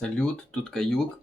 Салют, тут Каюк.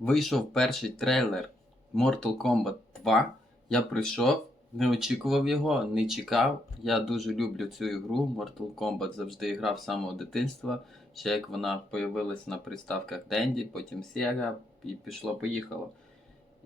Вийшов перший трейлер Mortal Kombat 2. Я прийшов, не очікував його, не чекав. Я дуже люблю цю ігру. Mortal Kombat завжди грав з самого дитинства. Ще як вона появилась на приставках Денді, потім Sega, і пішло-поїхало.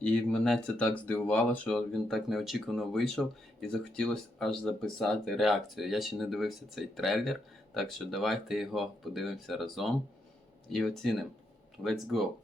І мене це так здивувало, що він так неочікувано вийшов, і захотілося аж записати реакцію. Я ще не дивився цей трейлер, так що давайте його подивимося разом і оцінимо. Let's go!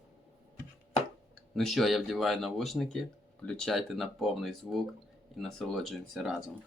Ну що, я вдіваю навушники, включайте на повний звук і насолоджуємося разом.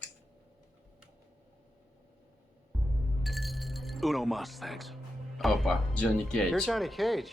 Uno mas, thanks. Опа, Джонні You're Кейдж. Johnny Cage.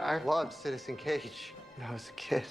I loved Citizen Cage when I was a kid.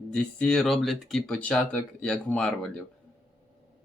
DC роблять такий початок, як в Марвелів.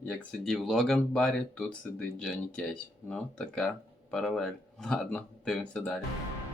Як сидів Логан в барі, тут сидить Джонні Кейдж. Ну, така паралель. Ладно, дивимося далі.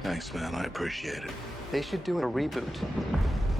Thanks, man. I appreciate it. They should do a reboot.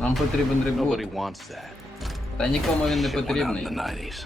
Нам потрібен Nobody ребут. wants that. Та нікому він не Shit went out in потрібний. the 90s.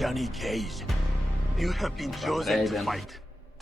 Johnny Cage, you have been chosen to Raiden. fight.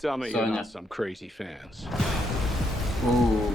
Tell me you're Sonya. not some crazy fans. Ууу,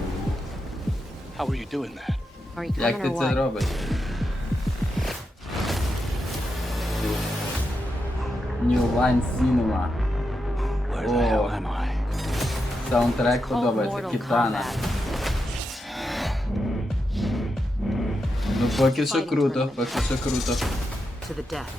How are you doing that? Are you як coming ти or це what? робиш? New Line Cinema. Where the Oh. hell am I? Саундтрек Called подобається. Mortal Кітана. Kombat. Ну поки що круто, поки що круто. To the death.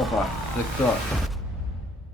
Опа, це хто?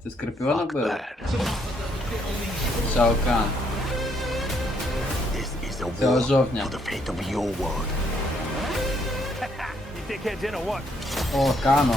Це Скорпіона Fuck били? that. Шао Кан. This is a Цього war жовтня. for the fate of your world. You dickheads in or what? О, Кано.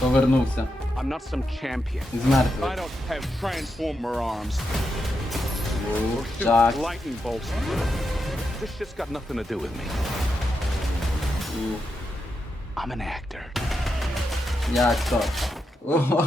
Повернувся. I'm not some champion. Із I don't have transformer arms. У, Shoot Так. lightning bolts. This shit's got nothing to do with me. I'm an actor. Як то? О,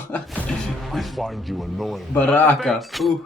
I find you annoying. барака. Ух.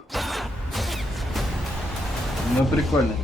Ну прикольно.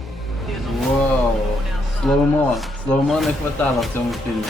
Вау. Слоумо. Слоумо не хватало в цьому фільмі.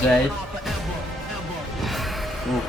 Джейд. Ух.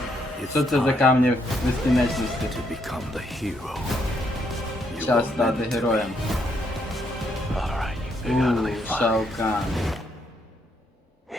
Що це за камні безкінечності? To become the hero. You Час will стати meant to героєм. be. All right, you big Ууу, ugly fuck. Шао Кан.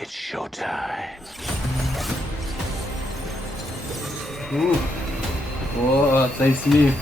It's showtime. Ух. О, цей сміх.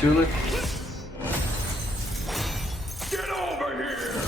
Чули?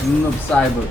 Ну, Сайбер.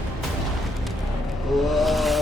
О.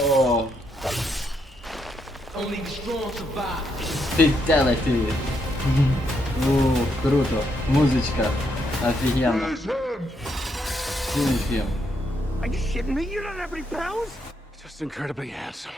Фітеліті. Ух, круто. Музичка. Офігенно. Фільм. Are you shitting me? You don't have any powers? Just incredibly handsome.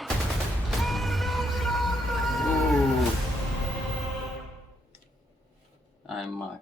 Ух. IMAX.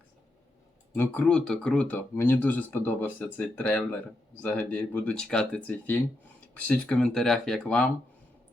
Ну круто, круто. Мені дуже сподобався цей трейлер. Взагалі буду чекати цей фільм. Пишіть в коментарях, як вам.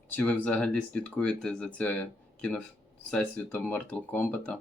Чи ви взагалі слідкуєте за цією кіно всесвітом Mortal Kombat.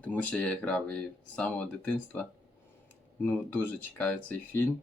Тому що я грав і з самого дитинства. Ну, дуже чекаю цей фільм.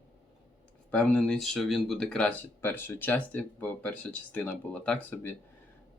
Впевнений, що він буде краще першої часті, бо перша частина була так собі.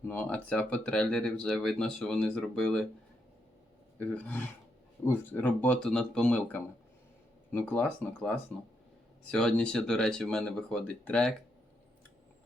Ну, а ця по трейлері вже видно, що вони зробили е, роботу над помилками. Ну, класно, класно. Сьогодні ще, до речі, в мене виходить трек.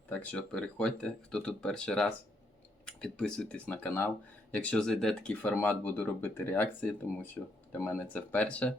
Так що переходьте, хто тут перший раз, підписуйтесь на канал. Якщо зайде такий формат, буду робити реакції, тому що для мене це вперше.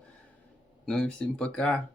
Ну і всім пока.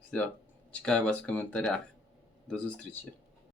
Все, чекаю вас в коментарях. До зустрічі.